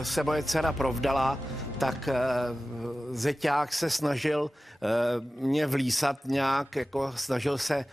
se moje dcera provdala, tak e, zeťák se snažil e, mě vlísat nějak, jako snažil se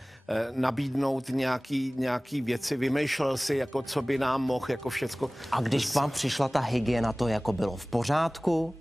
nabídnout nějaký, nějaký věci, vymýšlel si, jako co by nám mohl, jako všecko. A když vám přišla ta hygiena, to jako bylo v pořádku?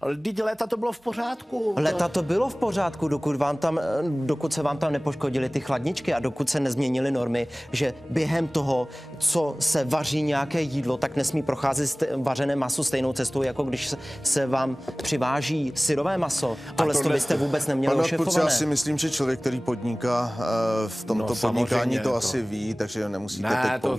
Ale teď léta to bylo v pořádku. Leta to bylo v pořádku, dokud, vám tam, eh, dokud se vám tam nepoškodily ty chladničky a dokud se nezměnily normy, že během toho, co se vaří nějaké jídlo, tak nesmí procházet vařené maso stejnou cestou, jako když se- vám přiváží syrové maso. Tohle to tohle- byste vůbec neměli odpůrce, já ošefované. si myslím, že člověk, který podniká eh, v tomto No, podnikání, to to- asi ví, takže nemusíte Ne, teď to,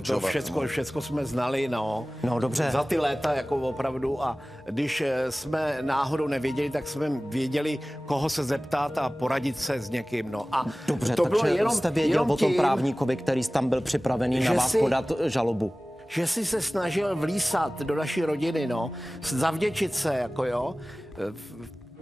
to všecko, všecko jsme znali, no. No, dobře. Za ty léta, jako opravdu. A když eh, jsme náhodou nevěděli, tak jsme věděli, koho se zeptat a poradit se s někým, no. A Dobře, to bylo takže jenom, jste věděl jenom o tom tím, právníkovi, který tam byl připravený na vás si- podat žalobu. že si se snažil vlísat do naší rodiny, no. Zavděčit se, jako jo.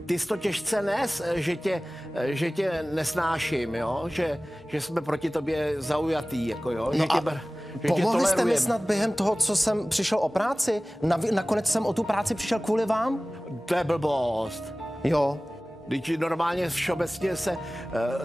Ty jsi to těžce nes, že tě, že tě nesnáším, jo. Že, že jsme proti tobě zaujatý, jako jo. že No tě, a ber- že pomohli jste mi snad během toho, co jsem přišel o práci? Navi- nakonec jsem o tu práci přišel kvůli vám? To je blbost. Jo. Když normálně všeobecně se uh,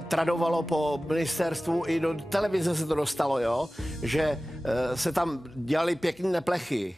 tradovalo po ministerstvu, i do televize se to dostalo, jo? že uh, se tam dělali pěkné neplechy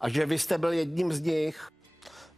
a že vy jste byl jedním z nich.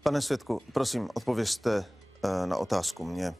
Pane Svědku, prosím, odpovězte eh, na otázku mě.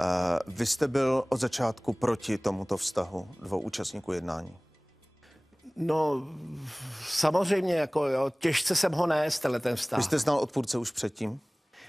Eh, Vy jste byl od začátku proti tomuto vztahu dvou účastníků jednání. No, samozřejmě, jako jo, těžce jsem ho nést, tenhle ten vztah. Vy jste znal odpůrce už předtím?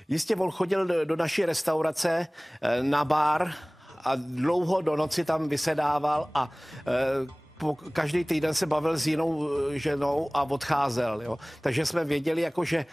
Jistě, on chodil do, do naší restaurace eh, na bar a dlouho do noci tam vysedával a eh, po, každý týden se bavil s jinou eh, ženou a odcházel. Jo? Takže jsme věděli, jako, že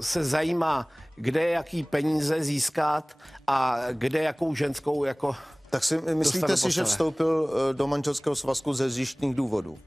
se zajímá, kde jaký peníze získat a kde jakou ženskou jako Tak si myslíte si, že vstoupil eh, do manželského svazku ze zjištných důvodů?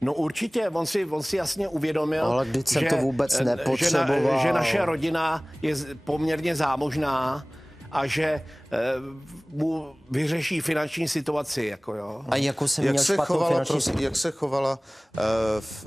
No určitě, on si, on si jasně uvědomil, Ale vždyť jsem to vůbec eh, Že, nepotřeboval. na, že naše rodina je poměrně zámožná a že eh, mu vyřeší finanční situaci, jako jo. A jako jsem Jak měl se, chovala, finanční... prosím, jak se chovala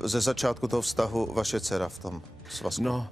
uh, ze začátku toho vztahu vaše dcera v tom svazku? No,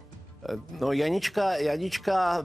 no Janička, Janička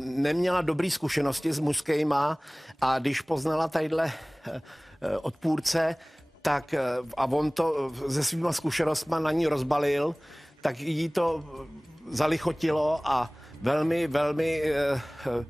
neměla dobré zkušenosti s mužskýma a když poznala tadyhle eh, eh, odpůrce, tak eh, a on to eh, se svýma zkušenostma na ní rozbalil, tak jí to eh, zalichotilo a velmi, velmi eh, eh,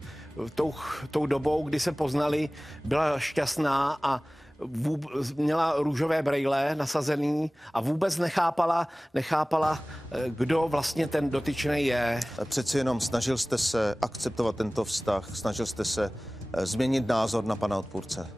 tou, tou dobou, kdy se poznali, byla šťastná a vůb, měla růžové brejle nasazený a vůbec nechápala, nechápala, eh, kdo vlastně ten dotyčný je. Přeci jenom snažil jste se akceptovat tento vztah, snažil jste se eh, změnit názor na pana odpůrce.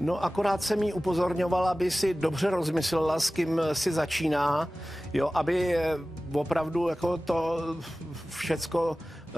No akorát jsem jí upozorňoval, aby si dobře rozmyslela, s kým si začíná, jo, aby eh, opravdu jako to všecko eh,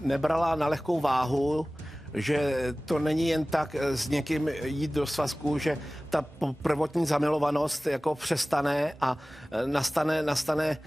nebrala na lehkou váhu, že to není jen tak eh, s někým jít do svazku, že ta prvotní zamilovanost jako přestane a nastane, nastane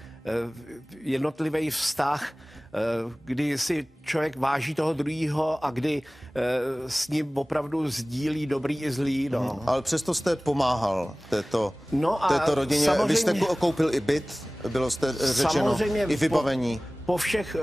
jednotlivý vztah, Eh, kdy si člověk váží toho druhého a kdy eh, s ním opravdu sdílí dobrý i zlý. No. Hmm. Ale přesto jste pomáhal této, no a této rodině. Vy jste koupil i byt, bylo jste eh, řečeno, i vybavení. Po, po všech,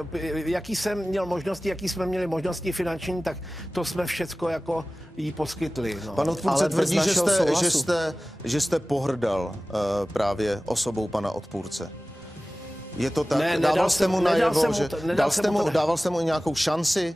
jaký jsem měl možnosti, jaký jsme měli možnosti finanční, tak to jsme všecko jako jí poskytli. No. Pan odpůrce tvrdí, že jste, že, jste, že jste pohrdal uh, právě osobou pana odpůrce. Je to tak? Ne, dával jste mu najevo, že dal jste mu, dával jste mu nějakou šanci?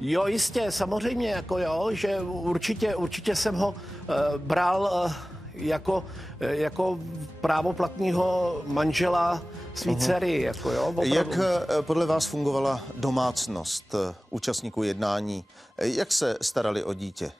Jo, jistě, samozřejmě, jako jo, že určitě, určitě jsem ho uh, bral uh, jako, uh, jako právoplatního manžela svý uh-huh. dcery, jako jo, opravdu. Jak uh, podle vás fungovala domácnost uh, účastníků jednání? Jak se starali o dítě?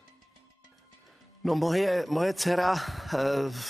No moje, moje dcera uh,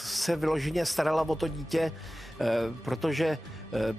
se vyloženě starala o to dítě, uh, protože Eh,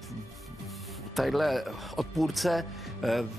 tadyhle odpůrce eh,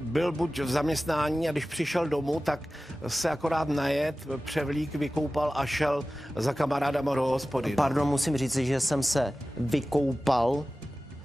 byl buď v zaměstnání a když přišel domů, tak se akorát najet, převlík, vykoupal a šel za kamarádama do hospody. Pardon, musím říct, že jsem se vykoupal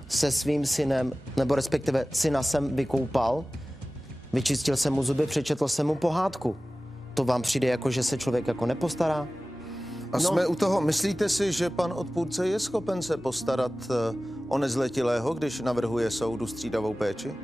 se svým synem, nebo respektive syna jsem vykoupal, vyčistil jsem mu zuby, přečetl jsem mu pohádku. To vám přijde jako, že se člověk jako nepostará? A no. jsme u toho, myslíte si, že pan odpůrce je schopen se postarat eh, o nezletilého, když navrhuje soudu střídavou péči?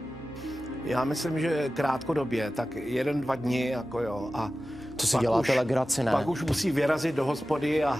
Já myslím, že krátkodobě, tak jeden, dva dny, jako jo. A to si děláte už, legraci, ne? Pak už musí vyrazit do hospody a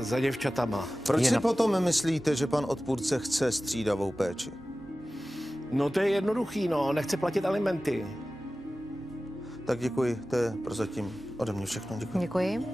e, za děvčatama. Proč si na... potom myslíte, že pan odpůrce chce střídavou péči? No to je jednoduchý, no. Nechce platit alimenty. Tak děkuji, to je prozatím ode mě všechno. Děkuji. Děkuji.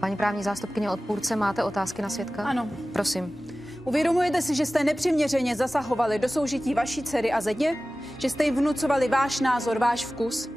Paní právní zástupkyně odpůrce, máte otázky na svědka? Ano. Prosím. Uvědomujete si, že jste nepřiměřeně zasahovali do soužití vaší dcery a zedě? Že jste jim vnucovali váš názor, váš vkus?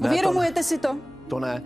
Ne, Uvědomujete to, si to? To ne.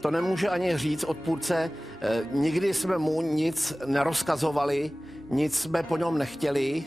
To nemůže ani říct odpůrce. Eh, nikdy jsme mu nic nerozkazovali, nic jsme po něm nechtěli.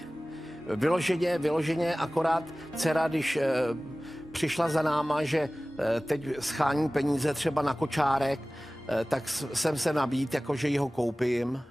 Vyloženě, vyloženě akorát dcera, když eh, přišla za náma, že Eh, teď schání peníze třeba na kočárek, eh, tak jsem se nabít, jako že ho koupím,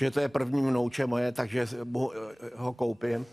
že to je první mnouče moje, takže eh, ho koupím.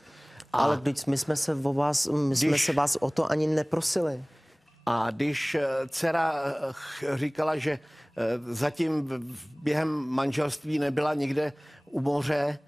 A Ale když my jsme se o vás, my když, jsme se vás o to ani neprosili. A když dcera říkala, že zatím během manželství nebyla nikde u moře,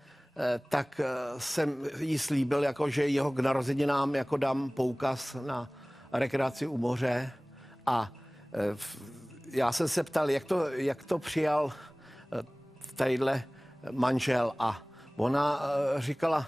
tak jsem jí slíbil, jako, že jeho k narozeninám jako dám poukaz na rekreaci u moře. A já jsem se ptal, jak to, jak to přijal tadyhle manžel a ona e, říkala,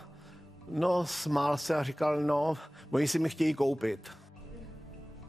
no smál se a říkal, no, oni si mi chtějí koupit.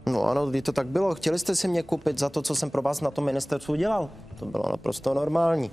No ano, ví to tak bylo. Chtěli jste si mě koupit za to, co jsem pro vás na tom ministerstvu dělal. To bylo naprosto normální.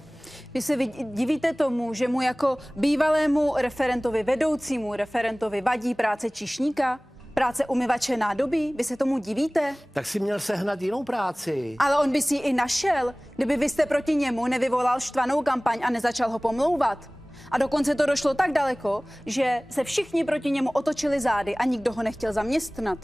Vy se divíte tomu, že mu jako bývalému referentovi, vedoucímu referentovi vadí práce čišníka? Práce umyvače nádobí? Vy se tomu divíte? Tak si měl sehnat jinou práci. Ale on by si ji i našel, kdyby vy jste proti němu nevyvolal štvanou kampaň a nezačal ho pomlouvat. A dokonce to došlo tak daleko, že se všichni proti němu otočili zády a nikdo ho nechtěl zaměstnat.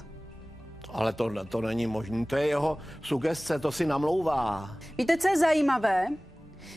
Ale to, to není možné, to je jeho sugestce, to si namlouvá. Víte, co je zajímavé?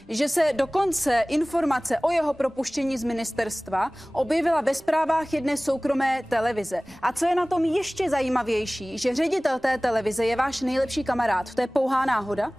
Že se dokonce informace o jeho propuštění z ministerstva objevila ve zprávách jedné soukromé televize. A co je na tom ještě zajímavější, že ředitel té televize je váš nejlepší kamarád. To je pouhá náhoda?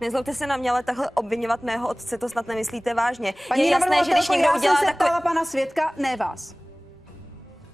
Nezlobte se na mě, ale takhle obvinovat mého otce, to snad nemyslíte vážně. Paní je jasné, že když někdo udělá jsem se takové... pana svědka, ne vás.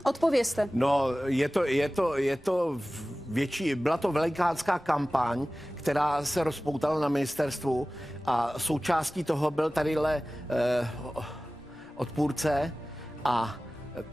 Odpovězte. No, je to, je to, je to větší, byla to velikánská kampaň, která se rozpoutala na ministerstvu a součástí toho byl tadyhle eh, odpůrce a eh,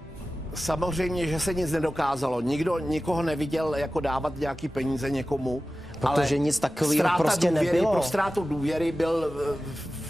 Samozřejmě, že se nic nedokázalo. Nikdo nikoho neviděl jako dávat nějaký peníze někomu. Protože ale nic takového prostě důvěry, nebylo. Pro ztrátu důvěry byl eh,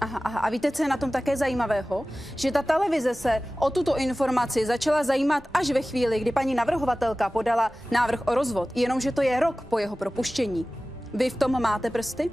Aha, aha. A víte, co je na tom také zajímavého? Že ta televize se o tuto informaci začala zajímat až ve chvíli, kdy paní navrhovatelka podala návrh o rozvod, jenomže to je rok po jeho propuštění. Vy v tom máte prsty?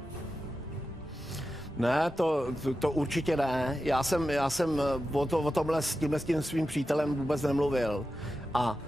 Ne, to, to, určitě ne. Já jsem, já jsem eh, o, to, o tomhle s tímhle s tím svým přítelem vůbec nemluvil. A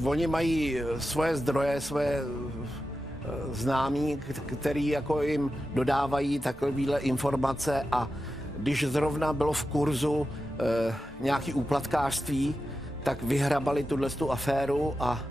uh, oni mají eh, svoje zdroje, svoje uh, známí, který jako jim dodávají takovéhle informace a když zrovna bylo v kurzu uh, nějaký úplatkářství, tak vyhrabali tuhle tu aféru a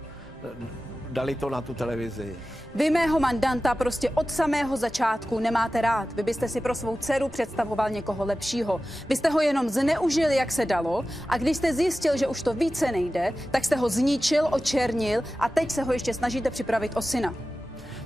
dali to na tu televizi. Vy mého mandanta prostě od samého začátku nemáte rád. Vy byste si pro svou dceru představoval někoho lepšího. Vy jste ho jenom zneužili, jak se dalo, a když jste zjistil, že už to více nejde, tak jste ho zničil, očernil a teď se ho ještě snažíte připravit o syna.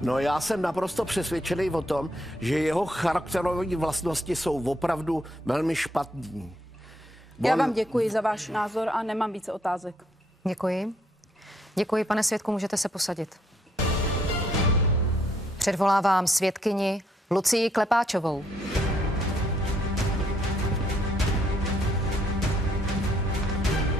No já jsem naprosto přesvědčený o tom, že jeho charakterové vlastnosti jsou opravdu velmi špatní. Já vám děkuji za váš názor a nemám více otázek. Děkuji. Děkuji, pane svědku, můžete se posadit. Předvolávám svědkyni Lucii Klepáčovou.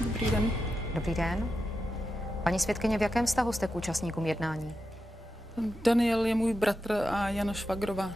Dobrý den. Dobrý den. Paní svědkyně, v jakém vztahu jste k účastníkům jednání? Daniel je můj bratr a Jana Švagrová.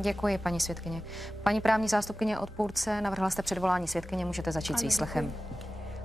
Děkuji, paní svědkyně. Paní právní zástupkyně odpůrce, navrhla jste předvolání svědkyně, můžete začít s výslechem.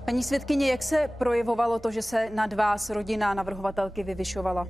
Paní svědkyně, jak se projevovalo to, že se nad vás rodina navrhovatelky vyvyšovala?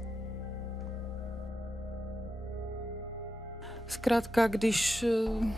Zkrátka, když eh,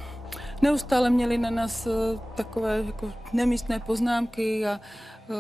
neustále měli na nás eh, takové jako nemístné poznámky a eh,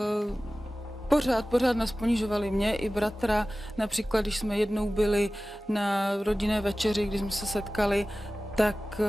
pořád, pořád nás ponižovali mě i bratra. Například, když jsme jednou byli na rodinné večeři, když jsme se setkali, tak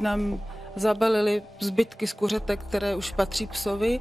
nám zabalili zbytky z které už patří psovi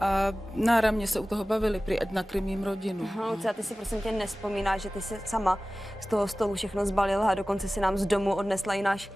a náramně se u toho bavili, prý ať nakrmím rodinu. Aha, a ty si prosím tě nespomínáš, že ty si sama z toho stolu všechno zbalila a dokonce si nám z domu odnesla i náš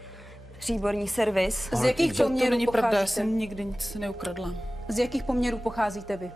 příborní servis. Z jakých to, poměrů to není pravda, já pocházíte? jsem nikdy nic neukradla. Z jakých poměrů pocházíte vy?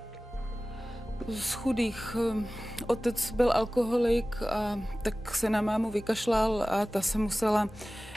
Z chudých. eh, Otec byl alkoholik a tak se na mámu vykašlal a ta se musela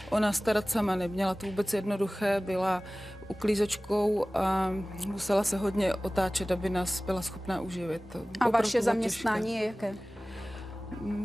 ona starat sama. Neměla to vůbec jednoduché, byla uklízečkou a musela se hodně otáčet, aby nás byla schopná uživit. A vaše zaměstnání těžké. je jaké?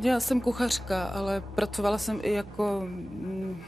Já jsem kuchařka, ale pracovala jsem i jako, mm,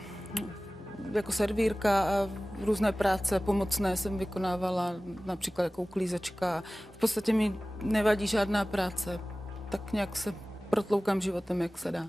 jako servírka a různé práce pomocné jsem vykonávala, například jako uklízečka. V podstatě mi nevadí žádná práce, tak nějak se protloukám životem, jak se dá.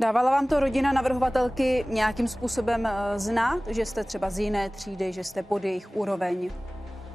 Dávala vám to rodina navrhovatelky nějakým způsobem eh, znát, že jste třeba z jiné třídy, že jste pod jejich úroveň?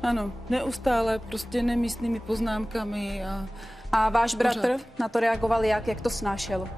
Ano, neustále prostě nemístnými poznámkami a A váš Pořád. bratr na to reagoval jak? Jak to snášel?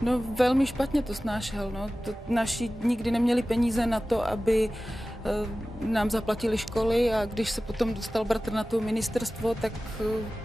No velmi špatně to snášel. No. To, naši nikdy neměli peníze na to, aby eh, nám zaplatili školy a když se potom dostal bratr na to ministerstvo, tak eh,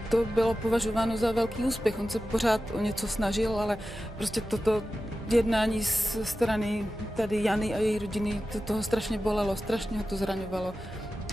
to bylo považováno za velký úspěch. On se pořád o něco snažil, ale prostě toto jednání z strany tady Jany a její rodiny, to toho strašně bolelo, strašně ho to zraňovalo.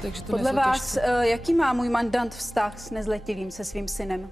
Takže to Podle vás, těžko. eh, jaký má můj mandant vztah s nezletilým, se svým synem?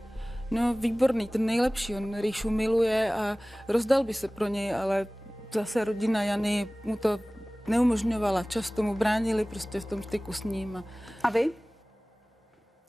No výborný, ten nejlepší, on Ríšu miluje a rozdal by se pro něj, ale zase rodina Jany mu to neumožňovala, často mu bránili prostě v tom styku s ním. A A vy?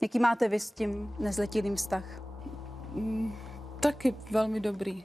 Jaký máte vy s tím nezletilým vztah? taky velmi dobrý.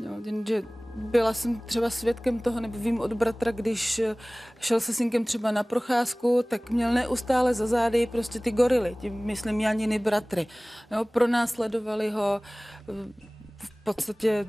Jo, jenže byla jsem třeba svědkem toho, nebo vím od bratra, když eh, šel se synkem třeba na procházku, tak měl neustále za zády prostě ty gorily, tím myslím Janiny bratry. Jo, pronásledovali ho, eh, v podstatě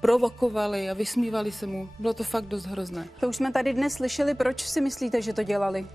provokovali a vysmívali se mu. Bylo to fakt dost hrozné. To už jsme tady dnes slyšeli, proč si myslíte, že to dělali?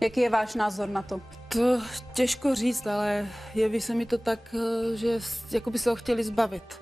Jaký je váš názor na to? To těžko říct, ale jeví se mi to tak, eh, že jako by se ho chtěli zbavit,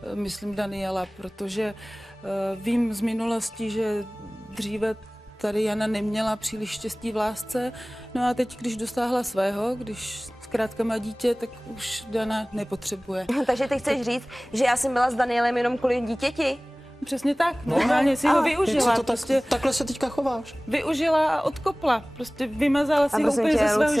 eh, myslím Daniela, protože eh, vím z minulosti, že dříve tady Jana neměla příliš štěstí v lásce, no a teď, když dosáhla svého, když zkrátka má dítě, tak už Dana nepotřebuje. Takže ty chceš říct, že já jsem byla s Danielem jenom kvůli dítěti? Přesně tak, normálně si ho Jak využila, se to tak, prostě takhle se teďka chováš? využila a odkopla. Prostě vymazala si ho úplně tě, ze svého Luci.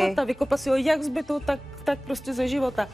života. Vykopla si ho jak z bytu, tak, tak prostě ze života.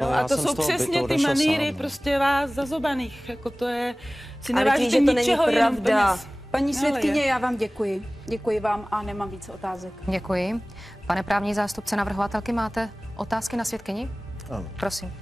Jo, No, a to jsou přesně ty maníry sám, no. prostě vás zazobaných. Jako to je, si nevážíte že to není ničeho, jenom pravda. peněz. Paní svědkyně, já vám děkuji. Děkuji vám a nemám více otázek. Děkuji. Pane právní zástupce navrhovatelky, máte otázky na svědkyni? Ano. Prosím.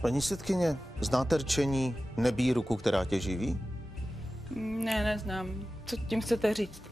Paní svědkyně, znáte rčení nebí ruku, která tě živí? Ne, neznám. Co tím chcete říct?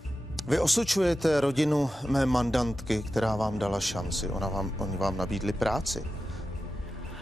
Vy osočujete rodinu mé mandantky, která vám dala šanci. Ona vám, oni vám nabídli práci.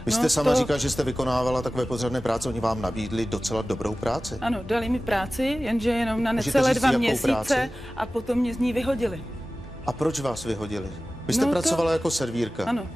Vy jste No, sama to- říkala, že jste vykonávala takové podřadné práce, oni vám nabídli docela dobrou práci. Ano, dali mi práci, jenže jenom na necelé dva měsíce práci? a potom mě z ní vyhodili. A proč vás vyhodili? Vy jste No to- pracovala jako servírka. Ano.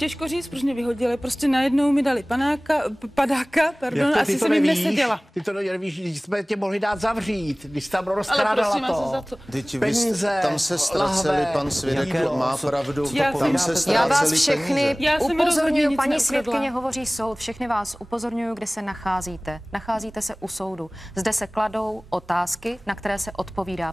Těžko říct, proč mě vyhodili. Prostě najednou mi dali panáka, padáka, pardon, to, asi to jsem jim neseděla. Ty to nevíš, když jsme tě mohli dát zavřít, když jsi tam Ale rozkrádala prosím vás to. za? Teď vy Peníze, jste, tam se ztraceli, pan svědek má pravdu, Já tam jsem- se Já vás všechny peníze. Upozorňuji, paní svědkyně hovoří soud, všechny vás upozorňuji, kde se nacházíte. Nacházíte se u soudu. Zde se kladou otázky, na které se odpovídá.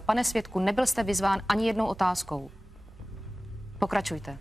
Pane svědku, nebyl jste vyzván ani jednou otázkou. Pokračujte.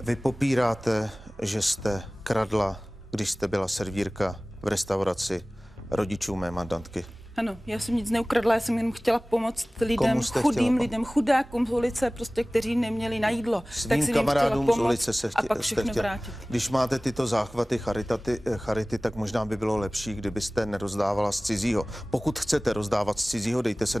Vy popíráte, že jste kradla, když jste byla servírka v restauraci rodičů mé mandantky. Ano, já jsem nic neukradla, já jsem jenom chtěla pomoct lidem, chudým chtěla lidem, chudákům z ulice, prostě, kteří neměli na jídlo. Svým jim chtěla kamarádům z ulice se a chtě, pak jste všechno chtěla. vrátit. Když máte tyto záchvaty charitaty, eh, charity, tak možná by bylo lepší, kdybyste nerozdávala z cizího. Pokud chcete rozdávat z cizího, dejte se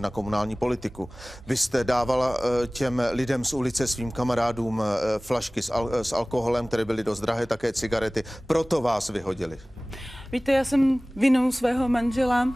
na komunální politiku. Vy jste dávala eh, těm lidem z ulice, svým kamarádům, eh, flašky s, al- s alkoholem, které byly dost drahé, také cigarety. Proto vás vyhodili. Víte, já jsem vinou svého manžela,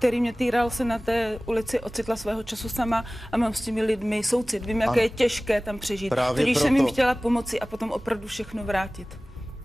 který mě týral, se na té ulici ocitla svého času sama a mám s těmi lidmi soucit. Vím, jaké Ano. je těžké tam přežít. Právě Tudíž jsem jim proto- chtěla pomoci a potom opravdu všechno vrátit.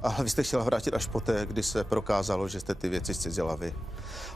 Ale vy jste chtěla vrátit až poté, kdy se prokázalo, že jste ty věci zcizila vy.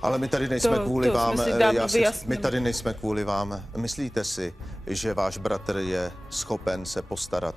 Ale my tady nejsme To- kvůli to vám. si eh, já se- my tady nejsme kvůli vám. Myslíte si, že váš bratr je schopen se postarat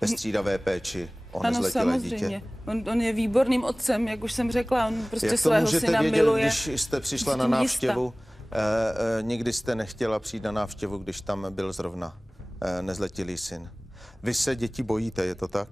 ve střídavé péči o Ano, samozřejmě. dítě? On, on je výborným otcem, jak už jsem řekla, on prostě Jak to svého můžete syna vědět, miluje. když jste přišla na návštěvu? Eh, eh, nikdy jste nechtěla přijít na návštěvu, když tam byl zrovna eh, nezletilý syn. Vy se děti bojíte, je to tak?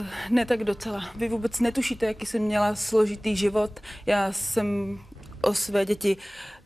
Eh, Ne tak docela. Vy vůbec netušíte, jaký jsem měla složitý život. Já jsem o své děti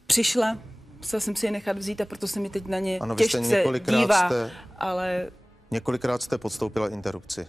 přišla, musela jsem si je nechat vzít a proto se mi teď na ně Ano, vy jste těžce několikrát dívá. jste- Ale Několikrát jste podstoupila interrupci.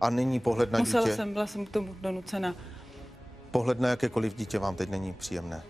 A nyní pohled na musela dítě, jsem, byla jsem k tomu donucena. pohled na jakékoliv dítě vám teď není příjemné.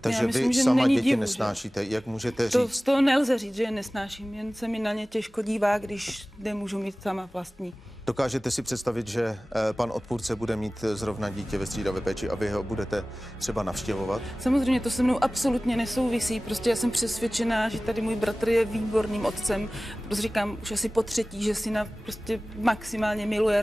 Takže myslím, vy že sama není děti divu, že? nesnášíte. Jak můžete To, říct? to nelze říct, že je nesnáším, jen se mi na ně těžko dívá, když nemůžu mít sama vlastní. Dokážete si představit, že eh, pan odpůrce bude mít eh, zrovna dítě ve střídavé péči a vy ho budete třeba navštěvovat? Samozřejmě to se mnou absolutně nesouvisí. Prostě já jsem přesvědčená, že tady můj bratr je výborným otcem. Prostě říkám už asi po třetí, že syna prostě maximálně miluje,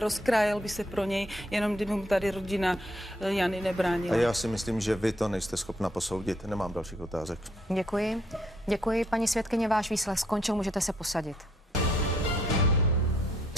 rozkrájel by se pro něj, jenom kdyby mu tady rodina eh, Jany nebránila. A já si myslím, že vy to nejste schopna posoudit. Nemám dalších otázek. Děkuji. Děkuji, paní svědkyně, váš výslech skončil, můžete se posadit.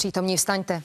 Přítomní vstaňte.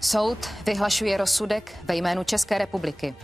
Soud vyhlašuje rozsudek ve jménu České republiky.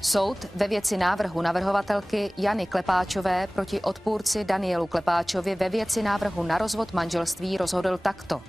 Soud ve věci návrhu navrhovatelky Jany Klepáčové proti odpůrci Danielu Klepáčovi ve věci návrhu na rozvod manželství rozhodl takto.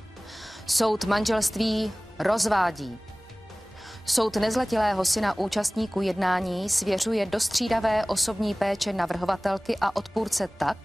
Soud manželství rozvádí. Soud nezletilého syna účastníků jednání svěřuje do střídavé osobní péče navrhovatelky a odpůrce tak,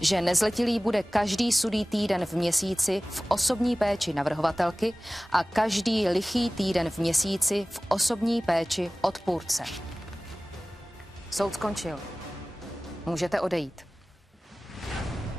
že nezletilý bude každý sudý týden v měsíci v osobní péči navrhovatelky a každý lichý týden v měsíci v osobní péči odpůrce. Soud skončil. Můžete odejít.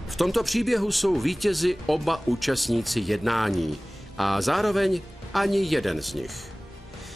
V tomto příběhu jsou vítězi oba účastníci jednání a zároveň ani jeden z nich.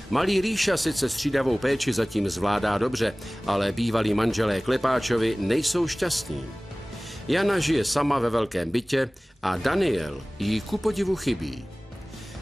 Malý Ríša sice střídavou péči zatím zvládá dobře, ale bývalí manželé Klepáčovi nejsou šťastní. Jana žije sama ve velkém bytě a Daniel jí ku podivu chybí.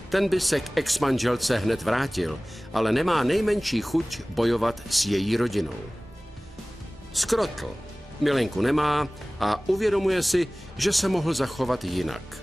Ten by se k ex-manželce hned vrátil, ale nemá nejmenší chuť bojovat s její rodinou. Skrotl. Milenku nemá a uvědomuje si, že se mohl zachovat jinak.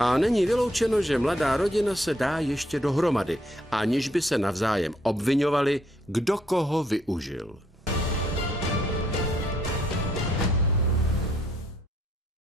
A není vyloučeno, že mladá rodina se dá ještě dohromady, aniž by se navzájem obvinovali, kdo koho využil.